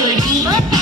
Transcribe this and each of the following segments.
to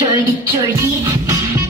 Jordy, Jordy.